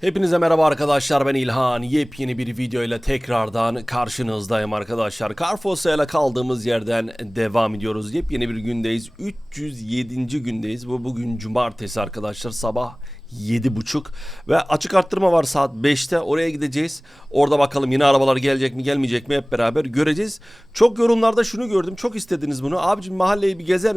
Hepinize merhaba arkadaşlar ben İlhan. Yepyeni bir video ile tekrardan karşınızdayım arkadaşlar. Carfos'a ile kaldığımız yerden devam ediyoruz. Yepyeni bir gündeyiz. 307. gündeyiz. Bu bugün cumartesi arkadaşlar. Sabah 7.30 ve açık arttırma var saat 5'te oraya gideceğiz. Orada bakalım yeni arabalar gelecek mi gelmeyecek mi hep beraber göreceğiz. Çok yorumlarda şunu gördüm çok istediniz bunu. Abicim mahalleyi bir gezer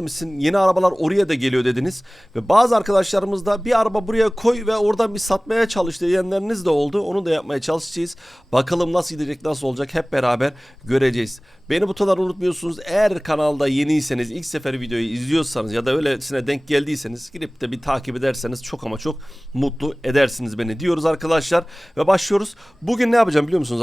misin? Yeni arabalar oraya da geliyor dediniz. Ve bazı arkadaşlarımız da bir araba buraya koy ve oradan bir satmaya çalış diyenleriniz de oldu. Onu da yapmaya çalışacağız. Bakalım nasıl gidecek nasıl olacak hep beraber göreceğiz. Beni butonları unutmuyorsunuz. Eğer kanalda yeniyseniz ilk sefer videoyu izliyorsanız ya da öylesine denk geldiyseniz girip de bir takip ederseniz çok ama çok mutlu edersiniz beni diyoruz arkadaşlar. Ve başlıyoruz. Bugün ne yapacağım biliyor musunuz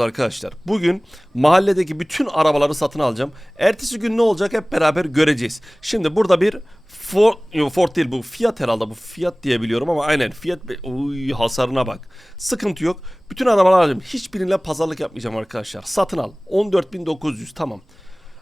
arkadaşlar? Bugün mahalledeki bütün arabaları satın alacağım. Ertesi gün ne olacak hep beraber göreceğiz. Şimdi burada bir Ford, yok Ford değil bu Fiat herhalde bu Fiat diye biliyorum ama aynen Fiat Uy, hasarına bak. Sıkıntı yok. Bütün arabalar alacağım. Hiçbiriyle pazarlık yapmayacağım arkadaşlar. Satın al. 14.900 tamam.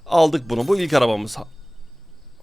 Aldık bunu. Bu ilk arabamız.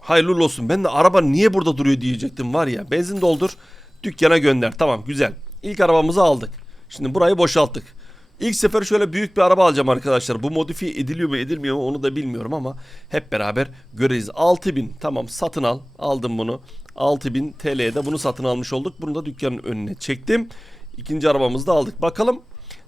Hayırlı olsun. Ben de araba niye burada duruyor diyecektim var ya. Benzin doldur. Dükkana gönder. Tamam güzel. İlk arabamızı aldık. Şimdi burayı boşalttık. İlk sefer şöyle büyük bir araba alacağım arkadaşlar. Bu modifiye ediliyor mu edilmiyor mu onu da bilmiyorum ama hep beraber göreceğiz. 6000 tamam satın al. Aldım bunu. 6000 TL'ye de bunu satın almış olduk. Bunu da dükkanın önüne çektim. İkinci arabamızı da aldık. Bakalım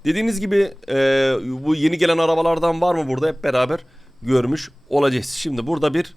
dediğiniz gibi e, bu yeni gelen arabalardan var mı burada hep beraber görmüş olacağız. Şimdi burada bir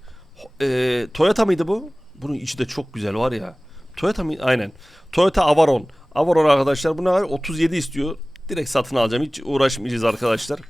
e, Toyota mıydı bu? Bunun içi de çok güzel var ya. Toyota mı? Aynen. Toyota Avaron. Avaron arkadaşlar bu ne var? 37 istiyor. Direkt satın alacağım. Hiç uğraşmayacağız arkadaşlar.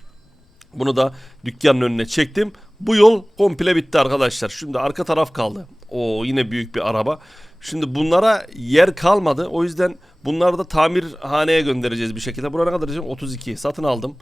Bunu da dükkanın önüne çektim. Bu yol komple bitti arkadaşlar. Şimdi arka taraf kaldı. O yine büyük bir araba. Şimdi bunlara yer kalmadı. O yüzden bunları da tamirhaneye göndereceğiz bir şekilde. Buraya ne kadar diyeceğim? 32. Satın aldım.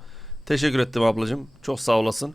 Teşekkür ettim ablacığım. Çok sağ olasın.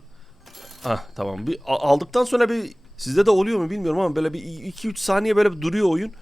Ah tamam. Bir aldıktan sonra bir sizde de oluyor mu bilmiyorum ama böyle bir 2-3 saniye böyle bir duruyor oyun.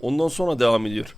Ondan sonra devam ediyor.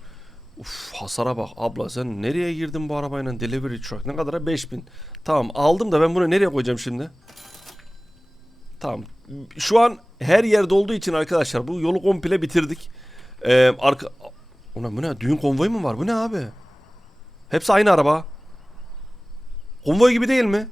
Uf hasara bak. Abla sen nereye girdin bu arabayla delivery truck? Ne kadara? 5000 Tamam aldım da ben bunu nereye koyacağım şimdi? Tamam. Şu an her yerde olduğu için arkadaşlar bu yolu komple bitirdik. Ee, arka Ulan bu ne? Düğün konvoyu mu var? Bu ne abi? Hepsi aynı araba. Konvoy gibi değil mi?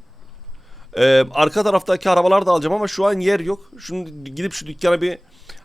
Ee, arka taraftaki arabalar da alacağım ama şu an yer yok. Şunu gidip şu dükkana bir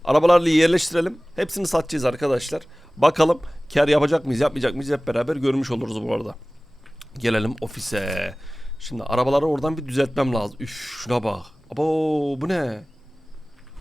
arabalarla yerleştirelim. Hepsini satacağız arkadaşlar. Bakalım kar yapacak mıyız yapmayacak mıyız hep beraber görmüş oluruz bu arada. Gelelim ofise. Şimdi arabaları oradan bir düzeltmem lazım. Üf şuna bak. Abo bu ne?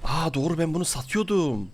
Aa doğru ben bunu satıyordum.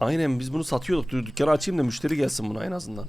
Aynen biz bunu satıyorduk. Dükkanı açayım da müşteri gelsin buna en azından.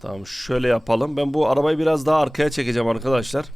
Tamam şöyle yapalım. Ben bu arabayı biraz daha arkaya çekeceğim arkadaşlar.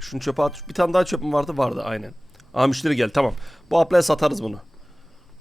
Şunu çöpe at. Bir tane daha çöp mü vardı? Vardı aynen. Aa müşteri gel tamam. Bu ablaya satarız bunu.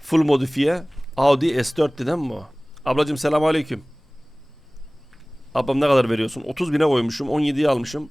Full modifiye. Audi S4 değil mi bu? Ablacım selam aleyküm. Ablam ne kadar veriyorsun? 30 bine koymuşum. 17'yi almışım.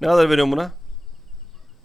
Ne kadar veriyorsun buna?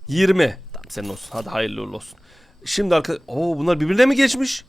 20. Tamam senin olsun. Hadi hayırlı uğurlu olsun. Şimdi arka... Oo bunlar birbirine mi geçmiş?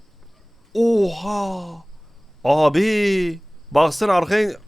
Oha. Abi. Baksana arkaya... Cık.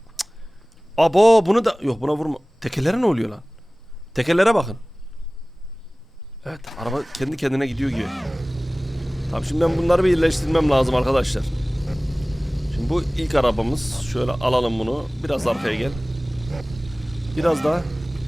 Abo bunu da... Yok buna vurma. Tekerlere ne oluyor lan? Tekerlere bakın. Evet araba kendi kendine gidiyor gibi. Tamam şimdi ben bunları bir birleştirmem lazım arkadaşlar. Şimdi bu ilk arabamız. Şöyle alalım bunu. Biraz arkaya gel. Biraz daha.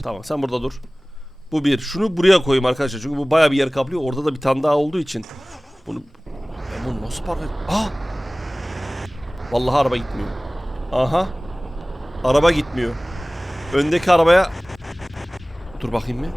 Tamam sen burada dur. Bu bir. Şunu buraya koyayım arkadaşlar. Çünkü bu baya bir yer kaplıyor. Orada da bir tane daha olduğu için. Bunu bunu nasıl park? Aa! Vallahi araba gitmiyor. Aha. Araba gitmiyor. Öndeki arabaya Dur bakayım bir.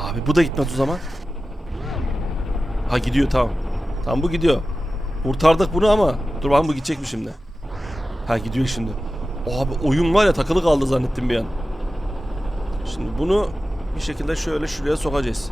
Abi bu da gitmez o zaman. Ha gidiyor tamam. Tamam bu gidiyor. Kurtardık bunu ama. Dur bakayım bu gidecek mi şimdi? Ha gidiyor şimdi. Abi oyun var ya takılı kaldı zannettim bir an. Şimdi bunu bir şekilde şöyle şuraya sokacağız.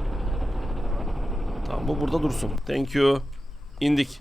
Tamam bu burada dursun. Thank you. İndik.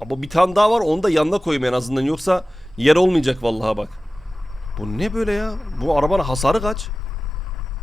Ama bir tane daha var onu da yanına koyayım en azından yoksa yer olmayacak vallahi bak. Bu ne böyle ya? Bu arabanın hasarı kaç?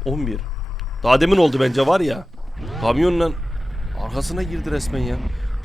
11. Daha demin oldu bence var ya. Kamyonla arkasına girdi resmen ya.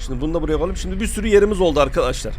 Şimdi bunu da buraya koyalım. Şimdi bir sürü yerimiz oldu arkadaşlar.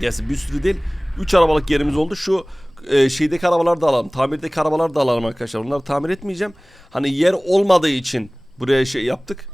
Gerçi bir sürü değil. 3 arabalık yerimiz oldu. Şu e, şeydeki arabalar da alalım. Tamirdeki arabalar da alalım arkadaşlar. Onları tamir etmeyeceğim. Hani yer olmadığı için buraya şey yaptık.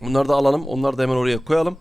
Bunları da alalım. Onları da hemen oraya koyalım.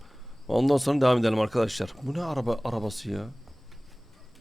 Ondan sonra devam edelim arkadaşlar. Bu ne araba arabası ya?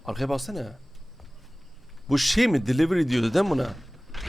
Arkaya baksana. Bu şey mi? Delivery diyordu değil mi buna?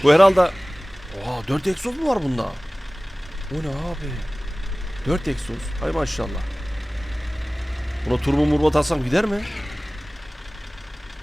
Bu herhalde... Oha 4 egzoz mu var bunda? O ne abi? 4 egzoz. Hay maşallah. Buna turbo murbo taksam gider mi?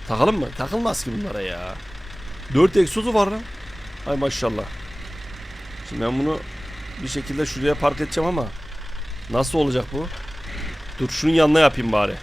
Takalım mı? Takılmaz ki bunlara ya. 4 egzozu var lan. Hay maşallah. Şimdi ben bunu bir şekilde şuraya park edeceğim ama nasıl olacak bu? Dur şunun yanına yapayım bari.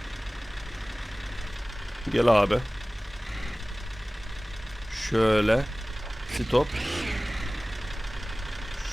Gel abi. Şöyle. Stop.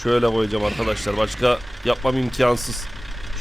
Şöyle koyacağım arkadaşlar. Başka yapmam imkansız.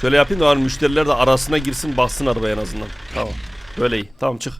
Şöyle yapayım da hani müşteriler de arasına girsin baksın arabaya en azından. Tamam. Böyle iyi. Tamam çık.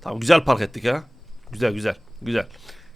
Tamam güzel park ettik ha. Güzel güzel. Güzel.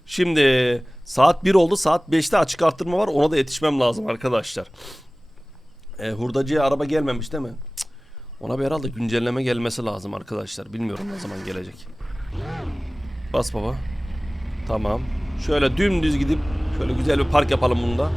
Şimdi saat 1 oldu. Saat 5'te açık arttırma var. Ona da yetişmem lazım arkadaşlar. E, hurdacıya araba gelmemiş değil mi? Cık. Ona bir herhalde güncelleme gelmesi lazım arkadaşlar. Bilmiyorum ne zaman gelecek. Bas baba. Tamam. Şöyle dümdüz gidip şöyle güzel bir park yapalım bunda.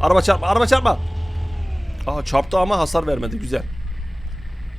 Araba çarpma, araba çarpma. Aa çarptı ama hasar vermedi. Güzel.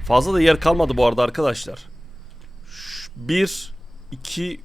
Fazla da yer kalmadı bu arada arkadaşlar. 1 2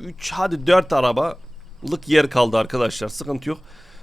3 hadi 4 arabalık yer kaldı arkadaşlar. Sıkıntı yok.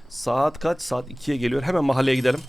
Saat kaç? Saat 2'ye geliyor. Hemen mahalleye gidelim.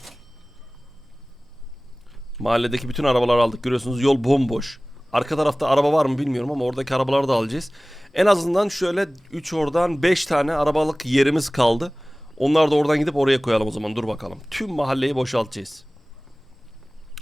Mahalledeki bütün arabaları aldık. Görüyorsunuz yol bomboş. Arka tarafta araba var mı bilmiyorum ama oradaki arabaları da alacağız. En azından şöyle 3 oradan 5 tane arabalık yerimiz kaldı. Onlar da oradan gidip oraya koyalım o zaman. Dur bakalım. Tüm mahalleyi boşaltacağız.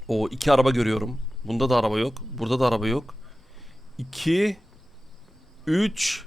O iki araba görüyorum. Bunda da araba yok. Burada da araba yok. 2 3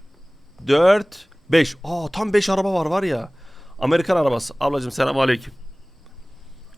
4 5. Aa tam 5 araba var var ya. Amerikan arabası. Ablacığım selam aleyküm.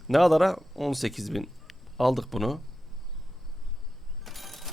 Ne kadara? 18 bin. Aldık bunu.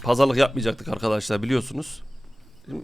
Pazarlık yapmayacaktık arkadaşlar biliyorsunuz.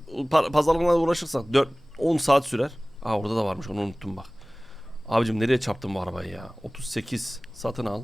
Pa- Pazarlıkla uğraşırsak 4 10 saat sürer. Aa orada da varmış onu unuttum bak. Abicim nereye çarptın bu arabayı ya? 38 satın al.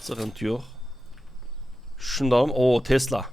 Sıkıntı yok. Şunu da alalım. Tesla.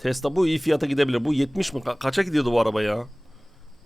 Tesla bu iyi fiyata gidebilir. Bu 70 mi? Ka- kaça gidiyordu bu araba ya?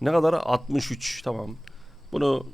Ne kadar? 63. Tamam. Bunu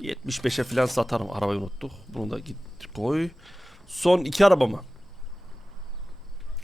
75'e falan satarım. Arabayı unuttuk. Bunu da git koy. Son iki araba mı?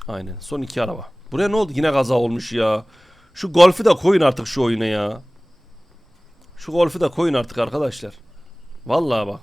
Aynen. Son iki araba. Buraya ne oldu? Yine kaza olmuş ya. Şu golfü de koyun artık şu oyuna ya. Şu golfü de koyun artık arkadaşlar. Vallahi bak.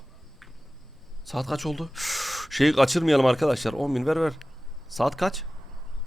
Saat kaç oldu? Şeyi kaçırmayalım arkadaşlar. 10 bin ver ver. Saat kaç?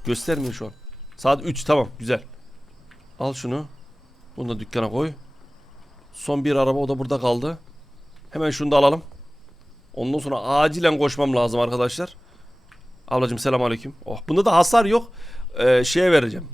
Göstermiyor şu an. Saat 3 tamam güzel. Al şunu. Bunu da dükkana koy. Son bir araba o da burada kaldı. Hemen şunu da alalım. Ondan sonra acilen koşmam lazım arkadaşlar. Ablacım selamünaleyküm. Oh bunda da hasar yok. Ee, şeye vereceğim.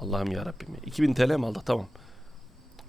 Allah'ım ya Rabbim. 2000 TL mi aldık? Tamam.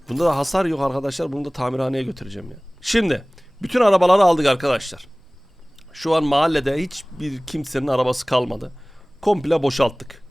Bunda da hasar yok arkadaşlar. Bunu da tamirhaneye götüreceğim ya. Şimdi bütün arabaları aldık arkadaşlar. Şu an mahallede hiçbir kimsenin arabası kalmadı. Komple boşalttık.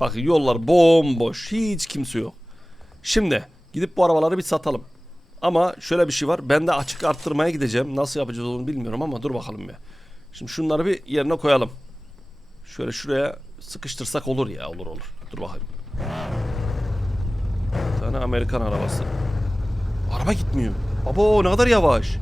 Bakın yollar bomboş. Hiç kimse yok. Şimdi gidip bu arabaları bir satalım. Ama şöyle bir şey var. Ben de açık arttırmaya gideceğim. Nasıl yapacağız onu bilmiyorum ama dur bakalım ya. Şimdi şunları bir yerine koyalım. Şöyle şuraya sıkıştırsak olur ya. Olur olur. Dur bakayım. Bir tane Amerikan arabası. Araba gitmiyor. Abo ne kadar yavaş.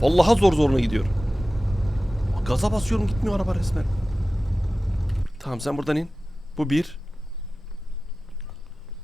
Vallahi zor zoruna gidiyor. Gaza basıyorum gitmiyor araba resmen. Tamam sen buradan in. Bu bir.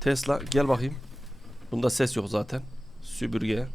Tesla gel bakayım. Bunda ses yok zaten. Süpürge.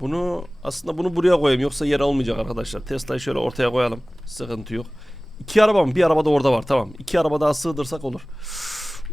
Bunu aslında bunu buraya koyayım yoksa yer almayacak arkadaşlar. Tesla'yı şöyle ortaya koyalım. Sıkıntı yok. İki araba mı? Bir araba da orada var. Tamam. İki araba daha sığdırsak olur.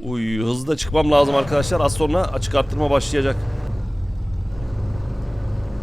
Uy hızlı çıkmam lazım arkadaşlar. Az sonra açık arttırma başlayacak.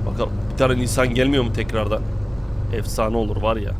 Bakalım bir tane Nisan gelmiyor mu tekrardan? Efsane olur var ya.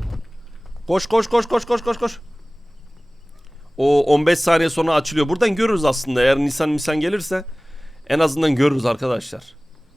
Koş koş koş koş koş koş koş. O 15 saniye sonra açılıyor. Buradan görürüz aslında. Eğer Nisan Nisan gelirse en azından görürüz arkadaşlar.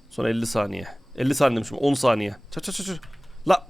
Sonra 50 saniye. 50 saniye demişim. 10 saniye. Çat çat çat çat. La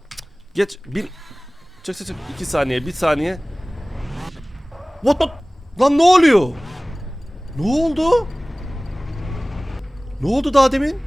geç. Bir çık çık çık. 2 saniye. 1 saniye. What what? Lan ne oluyor? Ne oldu? Ne oldu daha demin?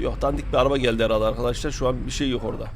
Yok dandik bir araba geldi herhalde arkadaşlar. Şu an bir şey yok orada.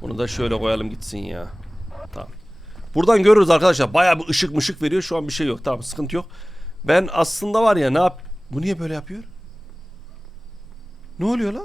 Bunu da şöyle koyalım gitsin ya. Tamam. Buradan görürüz arkadaşlar. Bayağı bir ışık mışık veriyor. Şu an bir şey yok. Tamam sıkıntı yok. Ben aslında var ya ne yap... Bu niye böyle yapıyor? Ne oluyor la?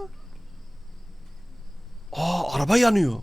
Aa araba yanıyor.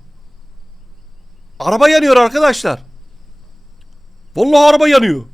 Araba yanıyor arkadaşlar. Vallahi araba yanıyor.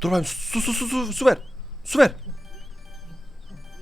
Dur bakayım su su su su su ver. Su ver.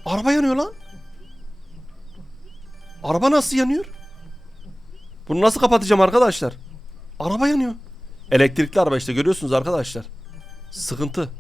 Araba yanıyor lan. Araba nasıl yanıyor? Bunu nasıl kapatacağım arkadaşlar? Araba yanıyor. Elektrikli araba işte görüyorsunuz arkadaşlar. Sıkıntı.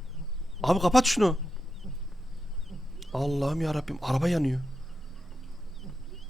Abi kapat şunu. Allah'ım ya Rabbim araba yanıyor.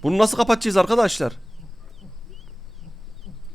Bunu nasıl kapatacağız arkadaşlar?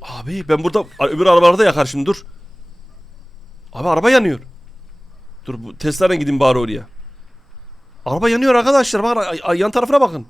Abi ben burada öbür arabalarda yakar şimdi dur. Abi araba yanıyor. Dur bu Tesla'dan gidin bari oraya. Araba yanıyor arkadaşlar. Bak yan tarafına bakın.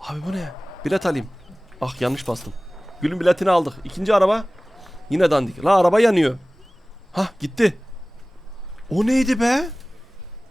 Abi bu ne? Bilet alayım. Ah yanlış bastım. Gülün biletini aldık. İkinci araba. Yine dandik. La araba yanıyor. Hah gitti. O neydi be?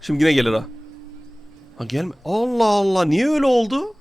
Şimdi yine gelir ha. Ha gelme. Allah Allah niye öyle oldu?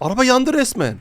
Araba yandı resmen.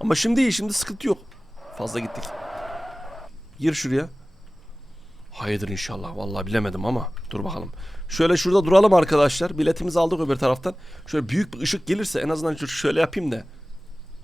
Ama şimdi iyi şimdi sıkıntı yok. Fazla gittik. Gir şuraya. Hayırdır inşallah. Vallahi bilemedim ama. Dur bakalım. Şöyle şurada duralım arkadaşlar. Biletimizi aldık öbür taraftan. Şöyle büyük bir ışık gelirse en azından şöyle yapayım da.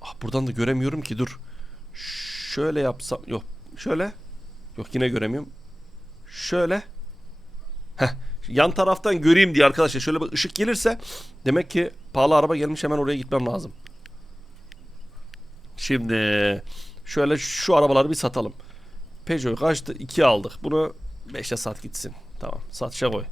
Ah buradan da göremiyorum ki dur. Şöyle yapsam. Yok. Şöyle. Yok yine göremiyorum. Şöyle. Heh. Yan taraftan göreyim diye arkadaşlar. Şöyle bir ışık gelirse demek ki pahalı araba gelmiş hemen oraya gitmem lazım. Şimdi şöyle şu arabaları bir satalım. Peugeot kaçtı? 2 aldık. Bunu 5'e sat gitsin. Tamam. Satışa koy.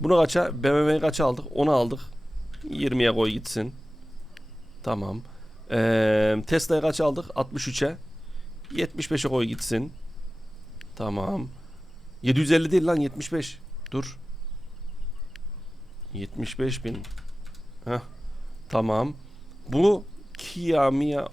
Bunu kaça? BMW'yi kaça aldık? 10'u aldık. 20'ye koy gitsin. Tamam. Ee, Tesla'yı kaça aldık? 63'e. 75'e koy gitsin. Tamam. 750 değil lan 75. Dur. 75 bin. Heh. Tamam. Bu Kia Mia.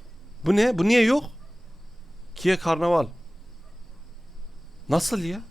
Bu ne? Bu niye yok? Kia Karnaval. Nasıl ya?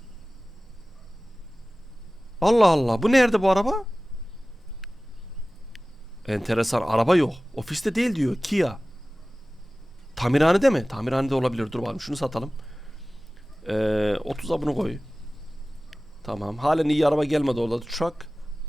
Allah Allah. Bu nerede bu araba? Enteresan. Araba yok. Ofiste değil diyor. Kia. Tamirhanede mi? Tamirhanede olabilir. Dur bakalım. Şunu satalım. Ee, 30'a bunu koy. Tamam. Halen iyi araba gelmedi orada. Truck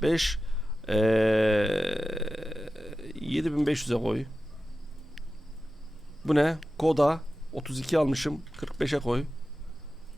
5 ee, 7500'e koy. Bu ne? Koda 32 almışım. 45'e koy.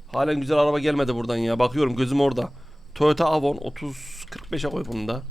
Halen güzel araba gelmedi buradan ya. Bakıyorum gözüm orada. Toyota Avon 30 45'e koy bunu da.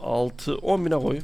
6 10 bine koy.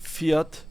Fiyat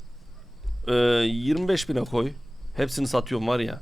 e, 25 bine koy. Hepsini satıyorum var ya.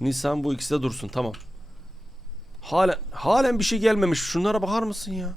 Nissan bu ikisi de dursun tamam. Halen halen bir şey gelmemiş. Şunlara bakar mısın ya?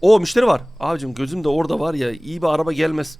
O müşteri var. Abicim gözüm de orada var ya. iyi bir araba gelmez.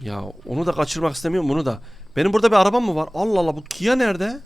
Ya onu da kaçırmak istemiyorum bunu da. Benim burada bir arabam mı var? Allah Allah bu Kia nerede?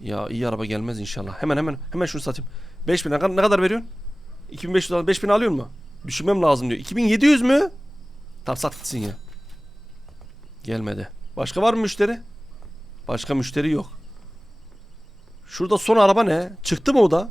Ya iyi araba gelmez inşallah. Hemen hemen hemen şunu satayım. 5000 ne kadar, ne kadar veriyorsun? 2500 al 5000 alıyor mu? Düşünmem lazım diyor. 2700 mü? Tamam sat gitsin ya. Gelmedi. Başka var mı müşteri? Başka müşteri yok. Şurada son araba ne? Çıktı mı o da?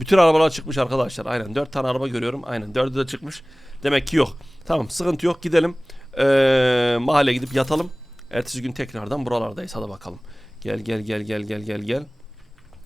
Bütün arabalar çıkmış arkadaşlar. Aynen 4 tane araba görüyorum. Aynen 4'ü de çıkmış. Demek ki yok. Tamam sıkıntı yok. Gidelim. Ee, mahalle gidip yatalım. Ertesi gün tekrardan buralardayız. Hadi bakalım. Gel gel gel gel gel gel gel.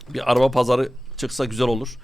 Bir araba pazarı çıksa güzel olur.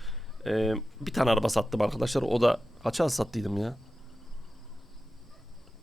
Ee, bir tane araba sattım arkadaşlar. O da kaça sattıydım ya?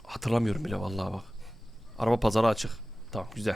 Hatırlamıyorum bile vallahi bak. Araba pazarı açık. Tamam güzel.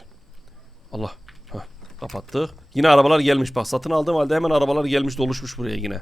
Allah. Heh, kapattık. Yine arabalar gelmiş bak. Satın aldığım halde hemen arabalar gelmiş doluşmuş buraya yine.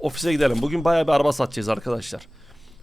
Ofise gidelim. Bugün bayağı bir araba satacağız arkadaşlar.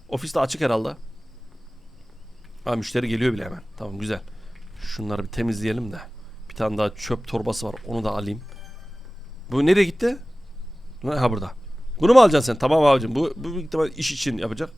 Ofis de açık herhalde. Ha müşteri geliyor bile hemen. Tamam güzel. Şunları bir temizleyelim de. Bir tane daha çöp torbası var. Onu da alayım. Bu nereye gitti? Ha burada. Bunu mu alacaksın sen? Tamam abicim. Bu, bu büyük ihtimal iş için yapacak.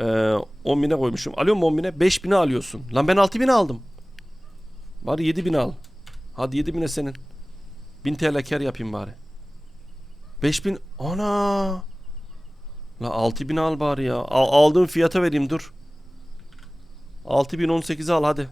Ee, 10 bine koymuşum. Alıyor mu 10 bine? 5 bine alıyorsun. Lan ben 6 bine aldım. Bari 7 bine al. Hadi 7 bine senin. 1000 TL kar yapayım bari. 5000 ana. La 6000 al bari ya. Al, aldığım fiyata vereyim dur. 6018'e al hadi.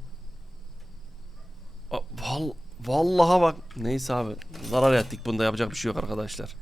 Val, vallaha bak. Neyse abi. Zarar ettik bunda yapacak bir şey yok arkadaşlar.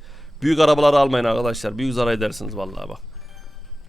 Büyük arabaları almayın arkadaşlar. Büyük zarar edersiniz vallahi bak.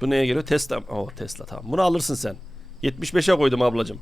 Bu neye geliyor? Tesla. Oh Tesla tamam. Bunu alırsın sen. 75'e koydum ablacım.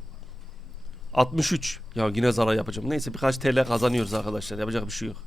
63. Ya yine zarar yapacağım. Neyse birkaç TL kazanıyoruz arkadaşlar. Yapacak bir şey yok.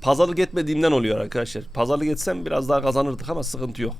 Pazarlık etmediğimden oluyor arkadaşlar. Pazarlık etsem biraz daha kazanırdık ama sıkıntı yok.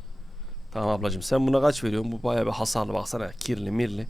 Tamam ablacığım sen buna kaç veriyorsun? Bu bayağı bir hasarlı baksana. Kirli mirli.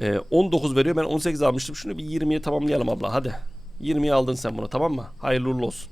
Ee, 19 veriyor. Ben 18 almıştım. Şunu bir 20'ye tamamlayalım abla hadi. 20'ye aldın sen bunu tamam mı? Hayırlı uğurlu olsun.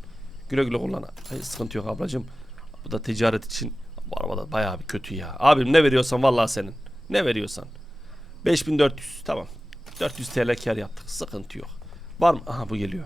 Güle güle kullan. Hayır, sıkıntı yok ablacığım. Bu da ticaret için. Bu araba da bayağı bir kötü ya. Abim ne veriyorsan vallahi senin. Ne veriyorsan. 5400 tamam. 400 TL kar yaptık. Sıkıntı yok. Var mı? Aha bu geliyor.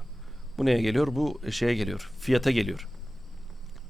Bu neye geliyor? Bu şeye geliyor. Fiyata geliyor.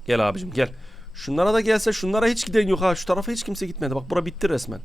Gel abicim gel. Şunlara da gelse şunlara hiç giden yok ha. Şu tarafa hiç kimse gitmedi. Bak bura bitti resmen.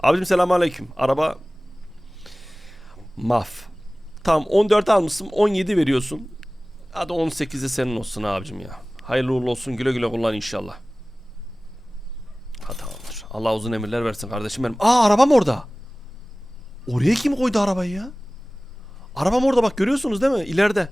Abicim selamünaleyküm. Araba maf. Tamam 14 almışsın 17 veriyorsun. Hadi 18'i senin olsun abicim ya. Hayırlı uğurlu olsun güle güle kullan inşallah. Ha tamamdır. Allah uzun emirler versin kardeşim benim. Aa arabam orada. Oraya kim koydu arabayı ya? Arabam orada bak görüyorsunuz değil mi? İleride.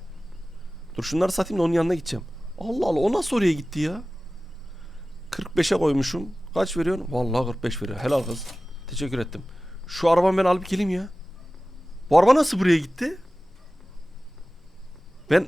Dur şunları satayım da onun yanına gideceğim. Allah Allah o nasıl oraya gitti ya? 45'e koymuşum. Kaç veriyorsun? Vallahi 45 veriyor. Helal kız. Teşekkür ettim. Şu arabamı ben alıp geleyim ya. Bu araba nasıl buraya gitti? Ben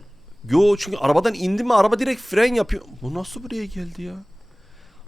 yo çünkü arabadan indim mi araba direkt fren yapıyor. Bu nasıl buraya geldi ya?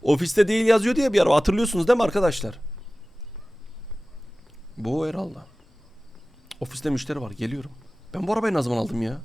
Ofiste değil yazıyor diye bir araba hatırlıyorsunuz değil mi arkadaşlar? Bu herhalde. Ofiste müşteri var geliyorum. Ben bu arabayı ne zaman aldım ya?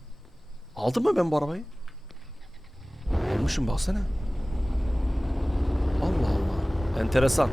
Aldım mı ben bu arabayı? Almışım baksana. Allah Allah. Enteresan.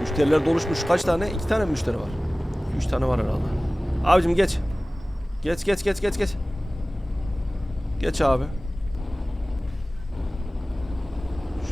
Müşteriler doluşmuş. Kaç tane? İki tane müşteri var? Üç tane var herhalde. Abicim geç. Geç geç geç geç geç. Geç abi.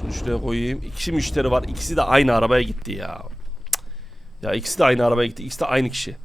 Şunu şuraya koyayım. İki müşteri var. İkisi de aynı arabaya gitti ya. Ya ikisi de aynı arabaya gitti. İkisi de aynı kişi.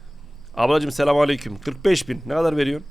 Ablacım selamünaleyküm. 45 bin. Ne kadar veriyorsun?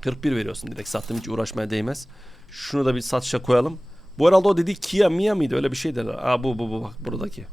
41 veriyorsun. Direkt sattım hiç uğraşmaya değmez. Şunu da bir satışa koyalım. Bu herhalde o dediği Kia Mia mıydı? Öyle bir şey derler. Aa bu bu bu bak buradaki.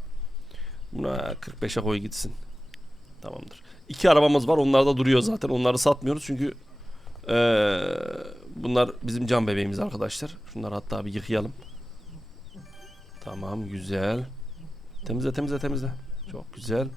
Buna 45'e koy gitsin. Tamamdır. İki arabamız var. Onlar da duruyor zaten. Onları satmıyoruz çünkü eee, bunlar bizim can bebeğimiz arkadaşlar. Şunları hatta bir yıkayalım. Tamam güzel. Temizle temizle temizle. Çok güzel.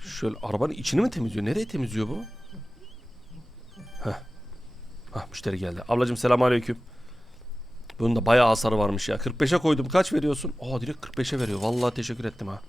Şöyle arabanın içini mi temizliyor? Nereye temizliyor bu? Heh. Hah müşteri geldi. Ablacım selamünaleyküm. Bunun da bayağı hasarı varmış ya. 45'e koydum. Kaç veriyorsun? Aa direkt 45'e veriyor. Vallahi teşekkür ettim ha.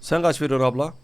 Sen kaç veriyorsun abla?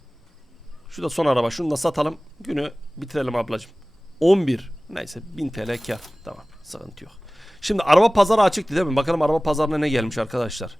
Şu da son araba. Şunu da satalım. Günü bitirelim ablacım. 11. Neyse 1000 TL kar. Tamam. Sıkıntı yok. Şimdi araba pazarı açıktı değil mi? Bakalım araba pazarına ne gelmiş arkadaşlar.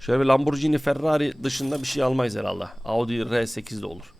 Şöyle bir Lamborghini Ferrari dışında bir şey almayız herhalde. Audi R8 de olur.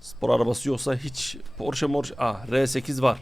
Spor arabası yoksa hiç Porsche Porsche ah R8 var.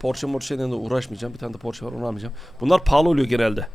Porsche Porsche'den de uğraşmayacağım. Bir tane de Porsche var onu almayacağım. Bunlar pahalı oluyor genelde.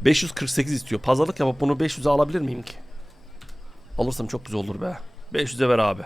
548 istiyor. Pazarlık yapıp bunu 500'e alabilir miyim ki? Alırsam çok güzel olur be. 500'e ver abi.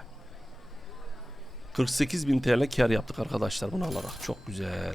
48.000 TL kar yaptık arkadaşlar bunu alarak. Çok güzel.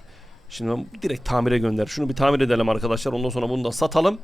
Şimdi ben direkt tamire gönder. Şunu bir tamir edelim arkadaşlar. Ondan sonra bunu da satalım.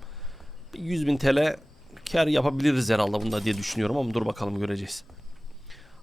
100.000 TL kar yapabiliriz herhalde bunda diye düşünüyorum ama dur bakalım göreceğiz.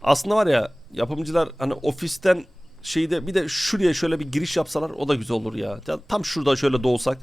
Aslında var ya yapımcılar hani ofisten şeyde bir de şuraya şöyle bir giriş yapsalar o da güzel olur ya. Tam şurada şöyle doğsak.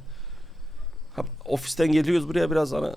Ofisten geliyoruz buraya biraz hani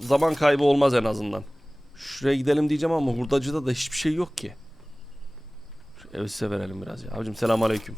zaman kaybı olmaz en azından. Şuraya gidelim diyeceğim ama hurdacıda da hiçbir şey yok ki. Evi size verelim biraz ya. Abicim selamünaleyküm.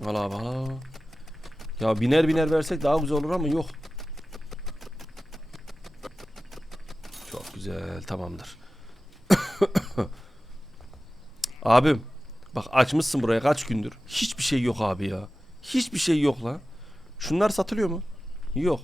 Valla valla. Ya biner biner versek daha güzel olur ama yok. Çok güzel tamamdır. Abim bak açmışsın buraya kaç gündür. Hiçbir şey yok abi ya. Hiçbir şey yok lan. Şunlar satılıyor mu? Yok.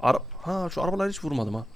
Ara ha şu arabaları hiç vurmadım ha.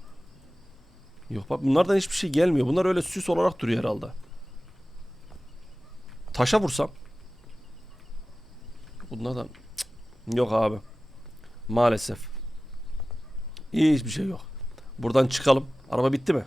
Yok bak bunlardan hiçbir şey gelmiyor. Bunlar öyle süs olarak duruyor herhalde. Taşa vursam. Bunlardan Cık. yok abi. Maalesef. Hiçbir şey yok. Buradan çıkalım. Araba bitti mi?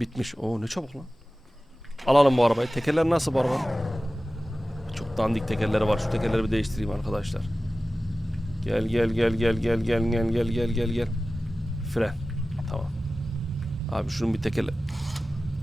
Bitmiş. Oo ne çabuk lan. Alalım bu arabayı. Tekerler nasıl bu araba? Çok dandik tekerleri var. Şu tekerleri bir değiştireyim arkadaşlar. Gel gel gel gel gel gel gel gel gel gel gel. Fren. Tamam. Abi şunun bir tekerle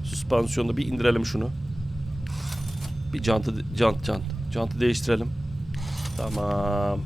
süspansiyonda bir indirelim şunu. Bir jantı jant jant. Jantı değiştirelim. Tamam.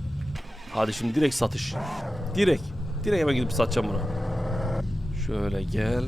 Hadi şimdi direkt satış. Direkt. Direkt hemen gidip satacağım bunu. Şöyle gel.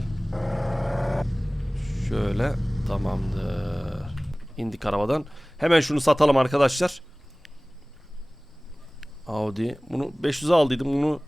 Şöyle tamamdır. İndik arabadan. Hemen şunu satalım arkadaşlar. Audi. Bunu 500'e aldıydım. Bunu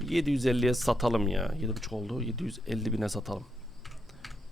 750'ye satalım ya. 7.5 oldu. 750 bine satalım.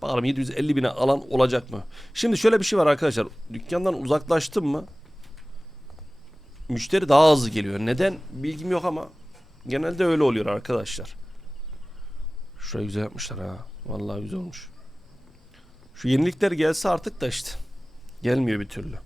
Bakalım 750 bine alan olacak mı? Şimdi şöyle bir şey var arkadaşlar. Dükkandan uzaklaştım mı? Müşteri daha hızlı geliyor. Neden? Bilgim yok ama genelde öyle oluyor arkadaşlar. Şurayı güzel yapmışlar ha. Vallahi güzel olmuş. Şu yenilikler gelse artık da işte. Gelmiyor bir türlü.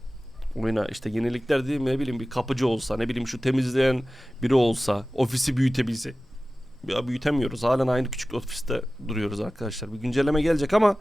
Oyuna işte yenilikler değil mi ne bileyim bir kapıcı olsa ne bileyim şu temizleyen biri olsa ofisi büyütebilse. Ya büyütemiyoruz. Halen aynı küçük ofiste duruyoruz arkadaşlar. Bir güncelleme gelecek ama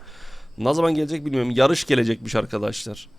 ne zaman gelecek bilmiyorum. Yarış gelecekmiş arkadaşlar.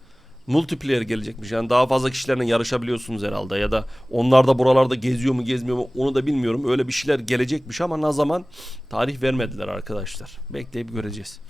Multiplayer gelecekmiş. Yani daha fazla kişilerle yarışabiliyorsunuz herhalde ya da onlar da buralarda geziyor mu gezmiyor mu onu da bilmiyorum. Öyle bir şeyler gelecekmiş ama ne zaman tarih vermediler arkadaşlar. Bekleyip göreceğiz.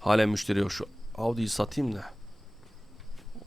Halen müşteri yok. Şu Audi'yi satayım da.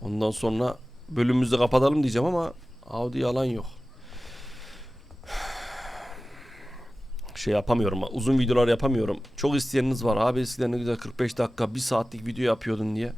Ondan sonra bölümümüzü kapatalım diyeceğim ama Audi alan yok. Şey yapamıyorum. Uzun videolar yapamıyorum. Çok isteyeniniz var. Abi eskiden ne güzel 45 dakika 1 saatlik video yapıyordun diye.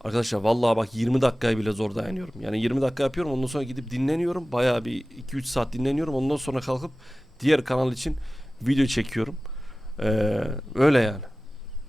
Arkadaşlar vallahi bak 20 dakikaya bile zor dayanıyorum. Yani 20 dakika yapıyorum ondan sonra gidip dinleniyorum. Bayağı bir 2-3 saat dinleniyorum. Ondan sonra kalkıp diğer kanal için video çekiyorum. Ee, öyle yani.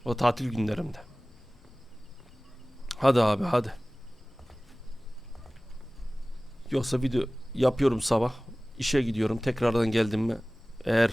O tatil günlerimde. Hadi abi hadi. Yoksa video yapıyorum sabah. işe gidiyorum. Tekrardan geldim mi eğer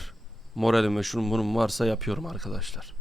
moralim ve şunun bunun varsa yapıyorum arkadaşlar.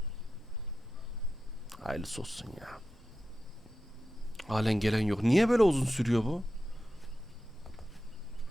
Hayırlısı olsun ya. Halen gelen yok. Niye böyle uzun sürüyor bu?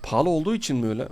Pahalı olduğu için mi öyle?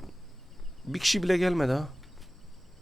Bir kişi bile gelmedi ha.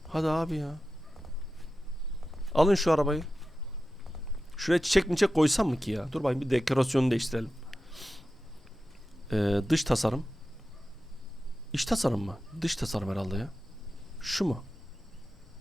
Hadi abi ya. Alın şu arabayı. Şuraya çiçek mi çiçek koysam mı ki ya? Dur bakayım bir dekorasyonu değiştirelim. Ee, dış tasarım. İç tasarım mı? Dış tasarım herhalde ya. Şu mu?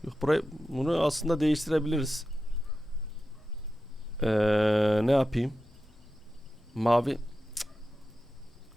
Yok burayı bunu aslında değiştirebiliriz. Ee, ne yapayım? Mavi.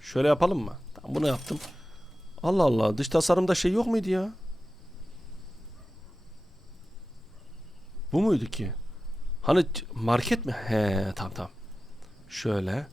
Şöyle yapalım mı? Tamam bunu yaptım. Allah Allah dış tasarımda şey yok muydu ya? Bu muydu ki? Hani market mi? He tamam tamam. Şöyle.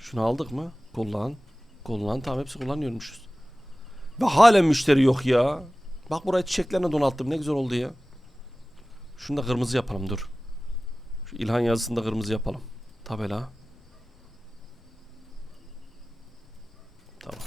Şunu aldık mı? Kullan. Kullan. Tamam hepsi kullanıyormuşuz. Ve halen müşteri yok ya. Bak buraya çiçeklerine donattım. Ne güzel oldu ya. Şunu da kırmızı yapalım dur. Şu İlhan yazısını da kırmızı yapalım. Tabela. Tamam.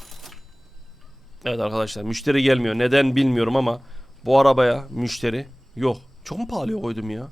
Evet arkadaşlar müşteri gelmiyor. Neden bilmiyorum ama bu arabaya müşteri yok. Çok mu pahalıya koydum ya?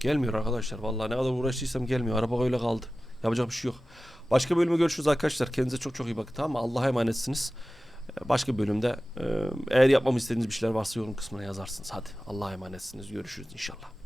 Gelmiyor arkadaşlar. Vallahi ne kadar uğraştıysam gelmiyor. Araba öyle kaldı. Yapacak bir şey yok. Başka bölümde görüşürüz arkadaşlar. Kendinize çok çok iyi bakın tamam mı? Allah'a emanetsiniz. Başka bölümde eğer yapmamı istediğiniz bir şeyler varsa yorum kısmına yazarsınız. Hadi Allah'a emanetsiniz. Görüşürüz inşallah.